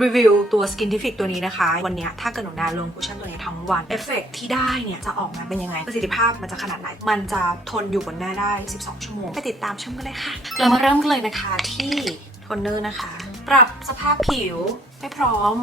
รีวิวตัว Skintific ตัวนี้นะคะ วันนี้ถ้าเกิดหนูนาลงคุชชั่นตัวนี้ทั้งวันเอฟเฟกที่ได้เนี่ย จะออกมาเป็นยังไง ประสิทธิภาพมันจะขนาดไหน มันจะทนอยู่บนหน้าได้ 12 ชั่วโมง ไปติดตามชมกันเลยค่ะ เรามาเริ่มกันเลยนะคะที่โทนเนอร์นะคะ ปรับสภาพผิวให้พร้อม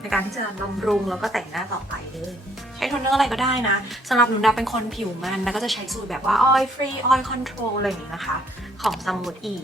ในการที่จะบำรุงแล้วก็แต่งหน้าต่อไปเลยใช้โทนเนอร์อะไรก็ได้นะสำหรับหนูนาเป็นคนผิวมันแล้วก็จะใช้สูตรแบบว่า oil free oil control อะไรอย่างนี้นะคะ ของซัมมูดอี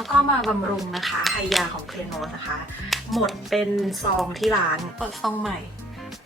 แล้วก็มาบำรุงนะคะไฮยาของเคลโนสนะคะ หมดเป็นซองที่ร้านเปิดซองใหม่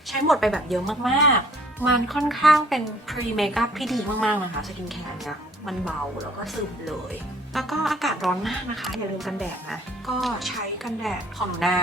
ใช้หมดไปแบบเยอะมากๆ มันค่อนข้างเป็น pre makeup ที่ดีมากๆนะคะสกินแคร์เนี่ยมันเบาแล้วก็ซึมเลย แล้วก็อากาศร้อนมากนะคะ อย่าลืมกันแดดนะ ก็ใช้กันแดดของหน้า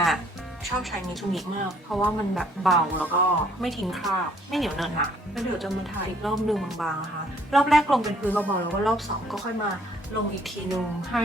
ชอบใช้มิซูมิมาก เพราะว่ามันแบบเบาแล้วก็ไม่ทิ้งคราบ ไม่เหนียวเนอะหนะแล้วเดี๋ยวจะมาทาอีกรอบหนึ่งบางๆนะคะ รอบแรกลงเป็นพื้นเบาๆแล้วก็รอบสองก็ค่อยมาลงอีกทีนึงให้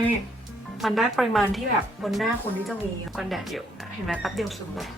มันได้ปริมาณที่แบบบนหน้าคนที่จะมีกันแดดเยอะนะเห็นไหมแป๊บเดียวซึมเลย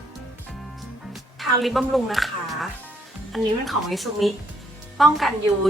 ทาลิปบำรุงนะคะ อันนี้เป็นของมิซูมิ ป้องกัน UV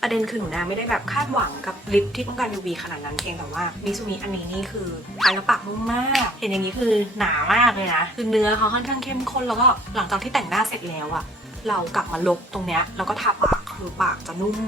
ประเด็นคือหนูนาไม่ได้แบบคาดหวังกับลิปที่ป้องกัน UV ขนาดนั้นเพียงแต่ว่ามิซูมิอันนี้นี่คือทาแล้วปากนุ่มมาก เห็นอย่างนี้คือหนามากเลยนะ คือเนื้อเขาค่อนข้างเข้มข้นแล้วก็หลังจากที่แต่งหน้าเสร็จแล้วอะเรากลับมาลบตรงเนี้ยแล้วก็ทาปาก คือปากจะนุ่ม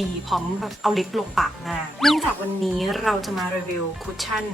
ดีพร้อมแบบเอาลิปลงปากหน้า เนื่องจากวันนี้เราจะมารีวิวคุชชั่น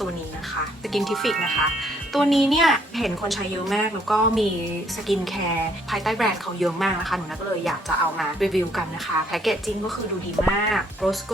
ตัวนี้นะคะสกินทิฟิกนะคะ ตัวนี้เนี่ยเห็นคนใช้เยอะมาก แล้วก็มีสกินแคร์ภายใต้แบรนด์เขาเยอะมากนะคะหนูนก็เลยอยากจะเอามารีวิวกันนะคะ แพคเกจจิ้งก็คือดูดีมากโรสโก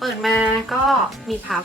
เปิดมาก็มีพัฟ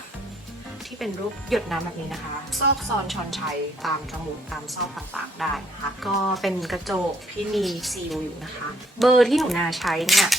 ที่เป็นรูปหยดน้ำแบบนี้นะคะ ซอกซอนชอนชัยตามจมูกตามซอกต่างๆได้นะคะก็เป็นกระจกที่มีซีลอยู่นะคะ เบอร์ที่หนูนาใช้เนี่ย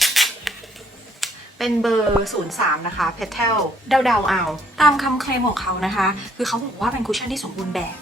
เป็นเบอร์ 03 นะคะเพเทลเดาๆเอา ตามคำเคลมของเขานะคะ คือเขาบอกว่าเป็นคุชชั่นที่สมบูรณ์แบบ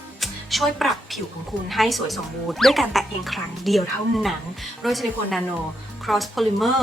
ช่วยปรับผิวของคุณให้สวยสมบูรณ์ด้วยการแตะเพียงครั้งเดียวเท่านั้นโดยซิลิโคนนาโน cross polymer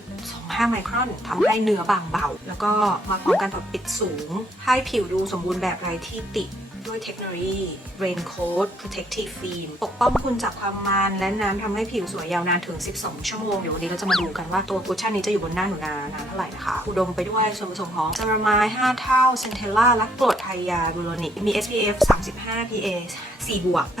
0.25 ไมครอนทำให้เนื้อบางเบา แล้วก็มาพร้อมการปกปิดสูง ให้ผิวดูสมบูรณ์แบบไร้ที่ติ ด้วยเทคโนโลยี Raincoat Protective Film ปกป้องคุณจากความมันและน้ำทำให้ผิวสวยยาวนานถึง 12 ชั่วโมง เดี๋ยววันนี้เราจะมาดูกันว่าตัวคุชชั่นนี้จะอยู่บนหน้าหนูนานานเท่าไหร่นะคะ อุดมไปด้วยส่วนผสมของซารามาย 5 เท่าเซนเทลล่าและกรดไฮยาลูโรนิกมี SPF 35 PA 4บวกผ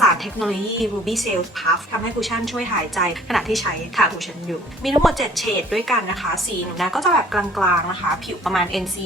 สานเทคโนโลยี Ruby Cells Puff ทำให้คุชชั่นช่วยหายใจขณะที่ใช้ทาคุชชั่นอยู่ มีทั้งหมด 7 เฉดด้วยกันนะคะ สีหนูนะก็จะแบบกลางๆนะคะ ผิวประมาณ NC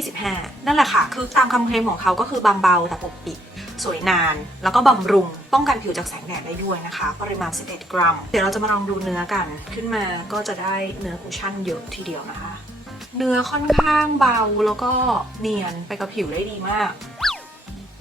25 นั่นแหละค่ะ คือตามคำเคลมของเขาก็คือบางเบาแต่ปกปิด สวยนาน แล้วก็บำรุง ป้องกันผิวจากแสงแดดได้ด้วยนะคะ ปริมาณ 11 กรัม เดี๋ยวเราจะมาลองดูเนื้อกัน ขึ้นมาก็จะได้เนื้อคุชชั่นเยอะทีเดียวนะคะ เนื้อค่อนข้างเบาแล้วก็เนียนไปกับผิวได้ดีมาก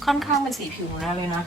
ค่อนข้างเป็นสีผิวนะเลยนะ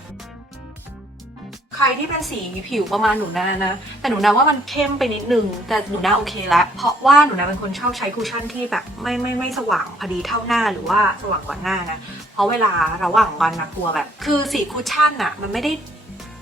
ใครที่เป็นสีผิวประมาณหนูนานะ แต่หนูนาว่ามันเข้มไปนิดนึง แต่หนูนาโอเคล้วเพราะว่าหนูนาเป็นคนชอบใช้คุชชั่นที่แบบไม่ไม่ไม่สว่างพอดีเท่าหน้าหรือว่าสว่างกว่าหน้านะ เพราะเวลาระหว่างวันนะกลัวแบบ คือสีคุชชั่นอะมันไม่ได้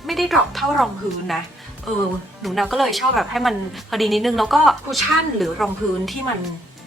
ไม่ได้ดรอปเท่ารองพื้นนะเออหนูนาก็เลยชอบแบบให้มันพอดีนิดนึง แล้วก็คุชชั่นหรือรองพื้นที่มัน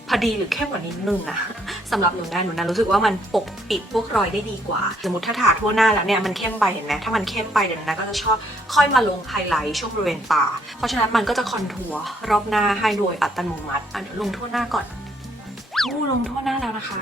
พอดีหรือเข้มกว่านิดนึงอะสำหรับหนูนาหนูนารู้สึกว่ามันปกปิดพวกรอยได้ดีกว่า สมมติถ้าทาทั่วหน้าแล้วเนี่ยมันเข้มไปเห็นไหมถ้ามันเข้มไปเดี๋ยวหนูก็จะชอบค่อยมาลงไฮไลท์ช่วงบริเวณตา เพราะฉะนั้นมันก็จะคอนทัวร์รอบหน้าให้โดยอัตโนมัติอะเดี๋ยวลงทั่วหน้าก่อนอู้ลงทั่วหน้าแล้วนะคะ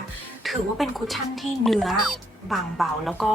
ถือว่าเป็นคุชชั่นที่เนื้อบางเบาแล้วก็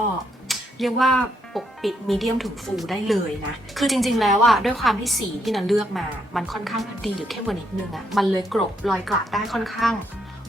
เรียกว่าปกปิดมีเดียมถึงฟูได้เลยนะ คือจริงๆแล้วอะด้วยความที่สีที่นันเลือกมา มันค่อนข้างพอดีหรือเข้มกว่านิดนึงอะมันเลยกลบรอยกระได้ค่อนข้าง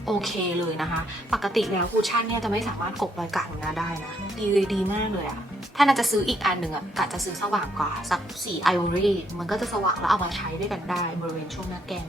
โอเคเลยนะคะ ปกติแล้วคูชั่นเนี่ยจะไม่สามารถกลบรอยกระของนาได้นะ ดีเลยดีมากเลยอะถ้านาจะซื้ออีกอันหนึ่งอะกะจะซื้อสว่างกว่าสักสีไอวอรี่มันก็จะสว่างแล้วเอามาใช้ด้วยกันได้บริเวณช่วงหน้าแก้ม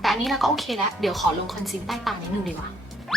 แต่อันนี้เราก็โอเคแล้วเดี๋ยวขอลงคอนซีลใต้ตานิดนึงดีกว่า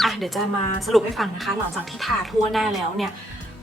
อะเดี๋ยวจะมาสรุปให้ฟังนะคะ หลังจากที่ทาทั่วหน้าแล้วเนี่ย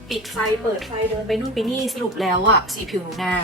ปิดไฟเปิดไฟเดินไปนู่นไปนี่สรุปแล้วอะสีผิวหนูหน้า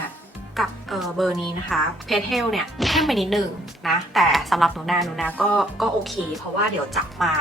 กับเเบอร์นี้นะคะเพทเทลเนี่ยเข้มไปนิดหนึ่งนะ แต่สำหรับหนูนาหนูนาก็ก็โอเค เพราะว่าเดี๋ยวจะมา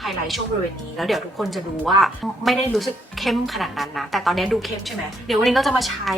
ไฮไลท์ช่วงบริเวณนี้ แล้วเดี๋ยวทุกคนจะดูว่าไม่ได้รู้สึกเข้มขนาดนั้นนะ แต่ตอนนี้ดูเข้มใช่ไหมเดี๋ยววันนี้เราจะมาใช้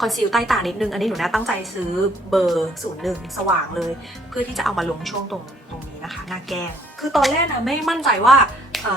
คอนซีลใต้ตานิดนึง อันนี้หนูนาตั้งใจซื้อเบอร์ศูนย์หนึ่งสว่างเลย เพื่อที่จะเอามาลงช่วงตรงตรงนี้นะคะ หน้าแก้มคือตอนแรกนะไม่มั่นใจว่า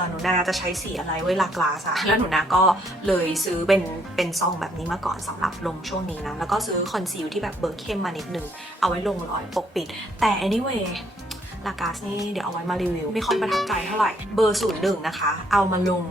หนูนาจะใช้สีอะไรไว้ลากลาสะแล้วหนูนาก็เลยซื้อเป็นเป็นซองแบบนี้มาก่อนสำหรับลงช่วงนี้นะแล้วก็ซื้อคอนซีลที่แบบเบอร์เข้มมานิดนึงเอาไว้ลงรอยปกปิด แต่ anyway ลากาสนี่เดี๋ยวเอาไว้มารีวิว ไม่ค่อยประทับใจเท่าไหร่เบอร์ศูนย์หนึ่งนะคะ เอามาลง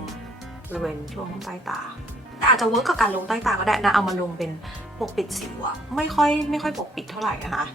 บริเวณช่วงใต้ตา อาจจะเวิร์กกับการลงใต้ตาก็ได้นะ เอามาลงเป็นปกปิดสิวอะไม่ค่อยไม่ค่อยปกปิดเท่าไหร่นะคะ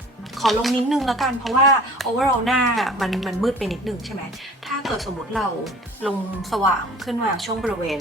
ขอลงนิดนึงแล้วกันเพราะว่า overall หน้ามันมันมืดไปนิดนึงใช่ไหม ถ้าเกิดสมมติเราลงสว่างขึ้นมาช่วงบริเวณ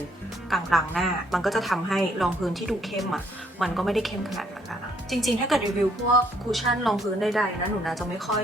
กลางกลางหน้า มันก็จะทำให้รองพื้นที่ดูเข้มอะมันก็ไม่ได้เข้มขนาดนั้นนะจริง ๆ ถ้าเกิดรีวิวพวกคูชั่นรองพื้นใดๆนะหนูนาจะไม่ค่อย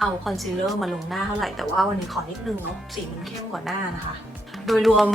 เอาคอนซีลเลอร์มาลงหน้าเท่าไหร่แต่ว่าวันนี้ขอนิดนึงเนาะสีมันเข้มกว่าหน้านะคะ โดยรวม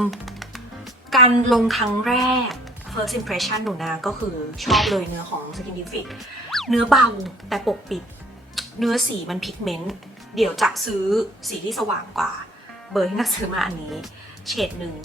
การลงครั้งแรก first impression หนูนาก็คือชอบเลยเนื้อของ Skin Defect เนื้อเบาแต่ปกปิด เนื้อสีมันพิกเมนต์เดี๋ยวจะซื้อสีที่สว่างกว่า เบอร์ที่น่าซื้อมาอันนี้เฉดหนึ่ง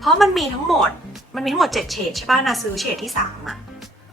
เพราะมันมีทั้งหมด มันมีทั้งหมด 7 เฉดใช่ป่ะนาซื้อเฉดที่ 3 อะ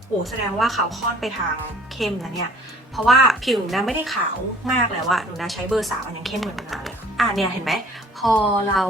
โอ้แสดงว่าขาวค่อนไปทางเข้มนะเนี่ย เพราะว่าผิวนะไม่ได้ขาวมากแล้วอะหนูนะใช้เบอร์สามมันยังเข้มเหมือนหนูนาเลย อะเนี่ยเห็นไหม พอเรา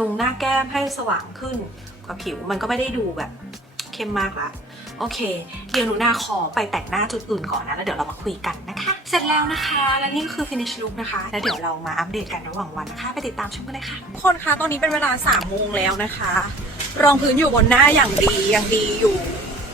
ลงหน้าแก้มให้สว่างขึ้นกว่าผิวมันก็ไม่ได้ดูแบบเข้มมากละโอเค เดี๋ยวหนูนาขอไปแต่งหน้าจุดอื่นก่อนนะ แล้วเดี๋ยวเรามาคุยกันนะคะ เสร็จแล้วนะคะ และนี่ก็คือ finish look นะคะ แล้วเดี๋ยวเรามาอัปเดตกันระหว่างวันนะคะ ไปติดตามชมกันเลยค่ะทุกคนคะ ตอนนี้เป็นเวลา3โมงแล้วนะคะ รองพื้นอยู่บนหน้าอย่างดีอย่างดีอยู่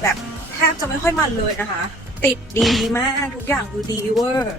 แบบแทบจะไม่ค่อยมันเลยนะคะ ติดดีมากทุกอย่างคือดีเวอร์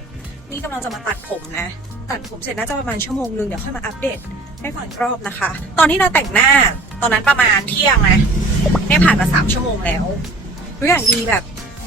นี่กำลังจะมาตัดผมนะ ตัดผมเสร็จน่าจะประมาณชั่วโมงนึงเดี๋ยวค่อยมาอัปเดตให้ฟังอีกรอบนะคะ ตอนที่เราแต่งหน้าตอนนั้นประมาณเที่ยงนะเนี่ยผ่านมาสามชั่วโมงแล้วทุกอย่างดีแบบ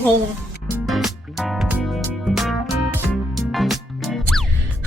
งง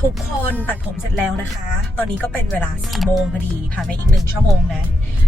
ทุกคนตัดผมเสร็จแล้วนะคะ ตอนนี้ก็เป็นเวลา4โมงพอดี ผ่านไปอีกหนึ่งชั่วโมงนะ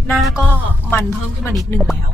หน้าก็มันเพิ่มขึ้นมานิดนึงแล้ว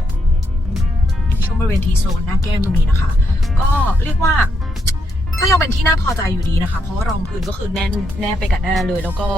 ช่วงบริเวณทีโซนหน้าแก้มตรงนี้นะคะ ก็เรียกว่า ยังเป็นที่น่าพอใจอยู่ดีนะคะ เพราะว่ารองพื้นก็คือแน่นแนบไปกับหน้าเลย แล้วก็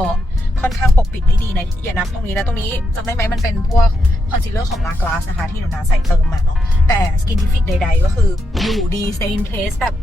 ค่อนข้างปกปิดได้ดีนะอย่านับตรงนี้นะตรงนี้จำได้ไหมมันเป็นพวกคอนซีลเลอร์ของลากลาสนะคะ ที่หนูนาใส่เติมมาเนาะแต่สกินทิฟิกใด ๆ ก็คืออยู่ดี stay in place แบบ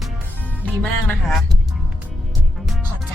ดีมากนะคะ พอใจ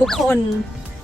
ทุกคน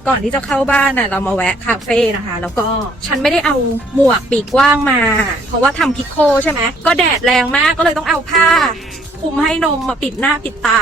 ก่อนที่จะเข้าบ้านน่ะเรามาแวะคาเฟ่นะคะ แล้วก็ฉันไม่ได้เอาหมวกปีกกว้างมา เพราะว่าทำพิโคใช่ไหมก็แดดแรงมากก็เลยต้องเอาผ้าคลุมให้นมมาปิดหน้าปิดตา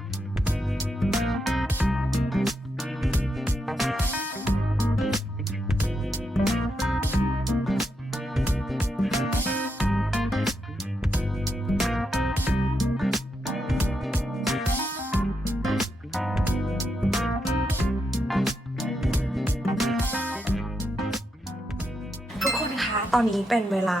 ตอนนี้เป็นเวลา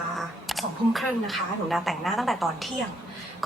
สองทุ่มครึ่งนะคะ หนูนาแต่งหน้าตั้งแต่ตอนเที่ยง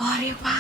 ก็เรียกว่า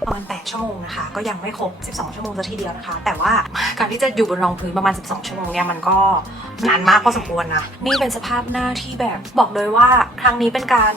ประมาณ 8 ชั่วโมงนะคะ ก็ยังไม่ครบ 12 ชั่วโมงซะทีเดียวนะคะ แต่ว่าการที่จะอยู่บนรองพื้นประมาณ 12 ชั่วโมงเนี่ยมันก็นานมากพอสมควรนะ นี่เป็นสภาพหน้าที่แบบบอกเลยว่าครั้งนี้เป็นการ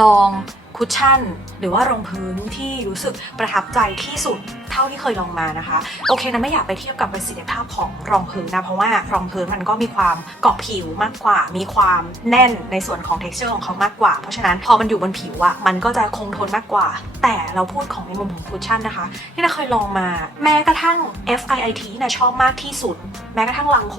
ลองคุชชั่น หรือว่ารองพื้นที่รู้สึกประทับใจที่สุด เท่าที่เคยลองมานะคะ โอเคนะไม่อยากไปเทียบกับประสิทธิภาพของรองพื้นนะเพราะว่ารองพื้นมันก็มีความเกาะผิวมากกว่า มีความแน่นในส่วนของ texture ของเขามากกว่า เพราะฉะนั้นพอมันอยู่บนผิวอะมันก็จะคงทนมากกว่า แต่เราพูดของในมุมของคุชชั่นนะคะ ที่เราเคยลองมาแม้กระทั่ง FIIT นาชอบมากที่สุด แม้กระทั่งลังโค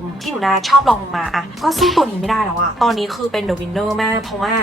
ม ที่หนูนาชอบลองมาอะก็สู้ตัวนี้ไม่ได้แล้วอะตอนนี้คือเป็น the winner มากเพราะว่า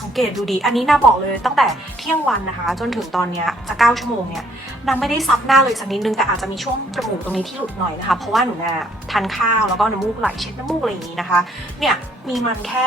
สังเกตดูดี อันนี้นาบอกเลยตั้งแต่เที่ยงวันนะคะ จนถึงตอนเนี้ยจะ9ชั่วโมงเนี่ยนาไม่ได้ซับหน้าเลยสักนิดนึงแต่อาจจะมีช่วงจมูกตรงนี้ที่หลุดหน่อยนะคะ เพราะว่าหนูนาทานข้าวแล้วก็น้ำมูกไหลเช็ดน้ำมูกอะไรอย่างนี้นะคะ เนี่ยมีมันแค่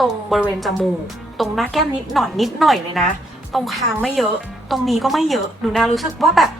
ตรงบริเวณจมูก ตรงหน้าแก้มนิดหน่อยนิดหน่อยเลยนะ ตรงคางไม่เยอะ ตรงนี้ก็ไม่เยอะหนูนารู้สึกว่าแบบ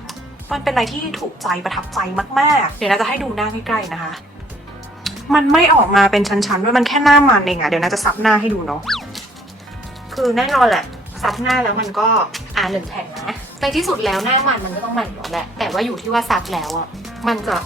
มันเป็นอะไรที่ถูกใจประทับใจมากๆ เดี๋ยวนาจะให้ดูหน้าใกล้ๆนะคะมันไม่ออกมาเป็นชั้นๆด้วยมันแค่หน้ามันเองอะเดี๋ยวนาจะซับหน้าให้ดูเนาะ คือแน่นอนแหละซับหน้าแล้วมันก็อ่าหนึ่งแผ่นนะในที่สุดแล้วหน้ามันมันก็ต้องมันอยู่แล้วแหละ แต่ว่าอยู่ที่ว่าซับแล้วอะมันจะ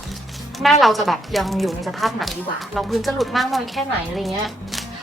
หน้าเราจะแบบยังอยู่ในสภาพไหนดีกว่ารองพื้นจะหลุดมากน้อยแค่ไหนอะไรเงี้ย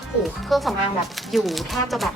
โอ้โหเครื่องสำอางแบบอยู่แทบจะแบบ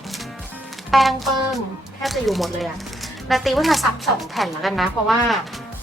แป้งเปิ้งแทบจะอยู่หมดเลยอะนาตีว่านาซับสองแผ่นแล้วกันนะ เพราะว่า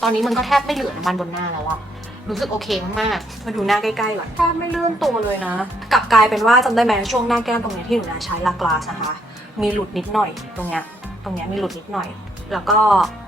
ตอนนี้มันก็แทบไม่เหลือน้ำมันบนหน้าแล้วอะรู้สึกโอเคมากๆมาดูหน้าใกล้ๆก่อนแทบไม่เลื่อนตัวเลยนะ กลับกลายเป็นว่าจำได้ไหมช่วงหน้าแก้มตรงเนี้ยที่หนูนาใช้ลากลาสนะคะ มีหลุดนิดหน่อยตรงเนี้ยตรงเนี้ยมีหลุดนิดหน่อย แล้วก็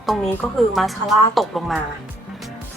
ตรงนี้ก็คือมาสคาร่าตกลงมา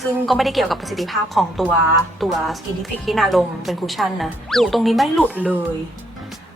ซึ่งก็ไม่ได้เกี่ยวกับประสิทธิภาพของตัวตัวสกินทิฟิกที่นาลงเป็นคุชชั่นนะโอ้ตรงนี้ไม่หลุดเลย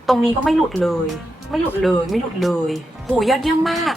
ตรงนี้ก็ไม่หลุดเลย ไม่หลุดเลยไม่หลุดเลยโหยอดเยี่ยมมาก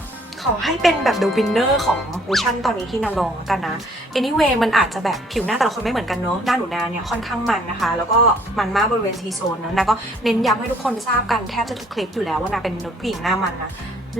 อให้เป็นแบบ the winner ของคูชั่นตอนนี้ที่นาลองแล้วกันนะ anyway มันอาจจะแบบผิวหน้าแต่ละคนไม่เหมือนกันเนอะหน้าหนูนาเนี่ยค่อนข้างมันนะคะ แล้วก็มันมากบริเวณทีโซนเนอะนาก็เน้นย้ำให้ทุกคนทราบกันแทบจะทุกคลิปอยู่แล้วว่านาเป็นผู้หญิงหน้ามันนะ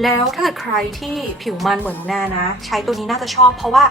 แล้วถ้าเกิดใครที่ผิวมันเหมือนหนูนานะ ใช้ตัวนี้น่าจะชอบ เพราะว่า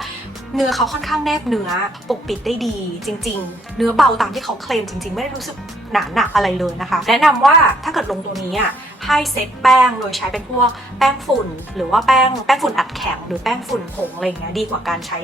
เนื้อเขาค่อนข้างแนบเนื้อปกปิดได้ดีจริง ๆ เนื้อเบาตามที่เขาเคลมจริง ๆ ไม่ได้รู้สึกหนาหนักอะไรเลยนะคะ แนะนำว่าถ้าเกิดลงตัวนี้อะให้เซตแป้งโดยใช้เป็นพวกแป้งฝุ่น หรือว่าแป้งแป้งฝุ่นอัดแข็ง หรือแป้งฝุ่นผงอะไรเงี้ยดีกว่าการใช้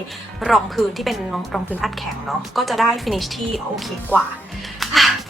รองพื้นที่เป็นรองพื้นอัดแข็งเนาะก็จะได้ฟินิชที่โอเคกว่า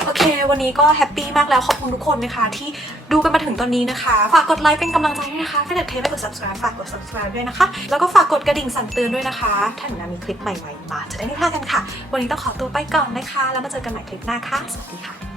โอเค วันนี้ก็แฮปปี้มากแล้ว ขอบคุณทุกคนนะคะ ที่ดูกันมาถึงตอนนี้นะคะ ฝากกดไลค์เป็นกำลังใจด้นะคะ ถ้าเกิดเทไม่กด subscribe ฝากกด subscribe ด้วยนะคะ แล้วก็ฝากกดกระดิ่งสั่นเตือนด้วยนะคะ ถ้าหนูนามีคลิปใหม่ๆมาจะได้ไม่พลาดกันค่ะ วันนี้ต้องขอตัวไปก่อนนะคะ แล้วมาเจอกันใหม่คลิปหน้าค่ะ สวัสดีค่ะ